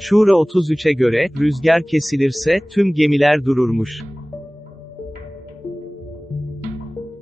Şura 33'e göre, rüzgar kesilirse, tüm gemiler dururmuş.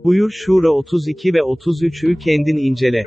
Buyur Şura 32 ve 33'ü kendin incele.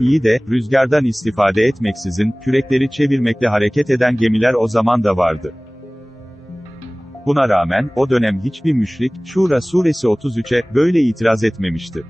İyi de, rüzgardan istifade etmeksizin, kürekleri çevirmekle hareket eden gemiler o zaman da vardı. Buna rağmen, o dönem hiçbir müşrik, Şura suresi 33'e, böyle itiraz etmemişti.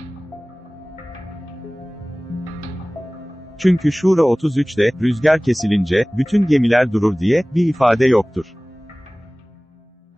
Çünkü Şura 33'te, rüzgar kesilince, bütün gemiler durur diye, bir ifade yoktur.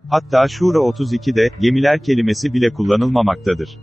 Hatta Şura 32'de, gemiler kelimesi bile kullanılmamaktadır.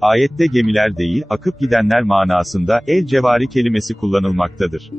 Ayette gemiler değil, akıp gidenler manasında, el cevari kelimesi kullanılmaktadır.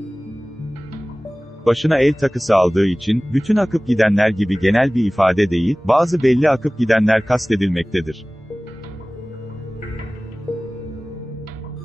Başına el takısı aldığı için, bütün akıp gidenler gibi genel bir ifade değil, bazı belli akıp gidenler kastedilmektedir.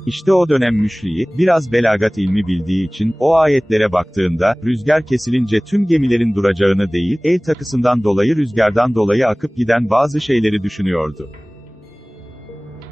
İşte o dönem müşriği, biraz belagat ilmi bildiği için, o ayetlere baktığında, rüzgar kesilince tüm gemilerin duracağını değil, el takısından dolayı rüzgardan dolayı akıp giden bazı şeyleri düşünüyordu.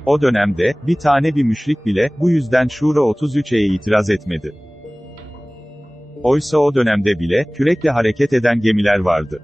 O dönemde, bir tane bir müşrik bile, bu yüzden Şura 33'e itiraz etmedi. Oysa o dönemde bile, kürekle hareket eden gemiler vardı.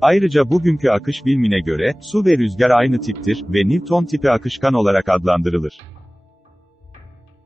Ayrıca bugünkü akış bilimine göre, su ve rüzgar aynı tiptir ve Newton tipi akışkan olarak adlandırılır.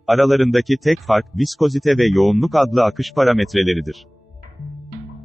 Aralarındaki tek fark, viskozite ve yoğunluk adlı akış parametreleridir.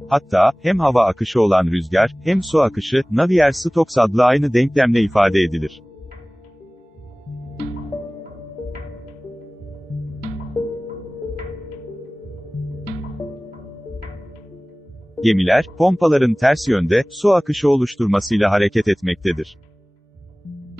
Hatta, hem hava akışı olan rüzgar, hem su akışı, Navier-Stokes adlı aynı denklemle ifade edilir. Gemiler, pompaların ters yönde, su akışı oluşturmasıyla hareket etmektedir.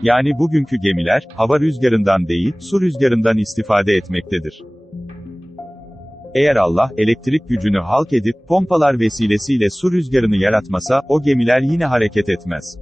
Yani bugünkü gemiler, hava rüzgarından değil, su rüzgarından istifade etmektedir. Eğer Allah, elektrik gücünü halk edip, pompalar vesilesiyle su rüzgarını yaratmasa, o gemiler yine hareket etmez.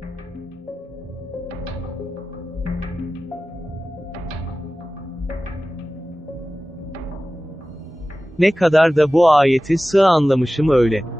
Ne kadar da bu ayeti sığ anlamışım öyle.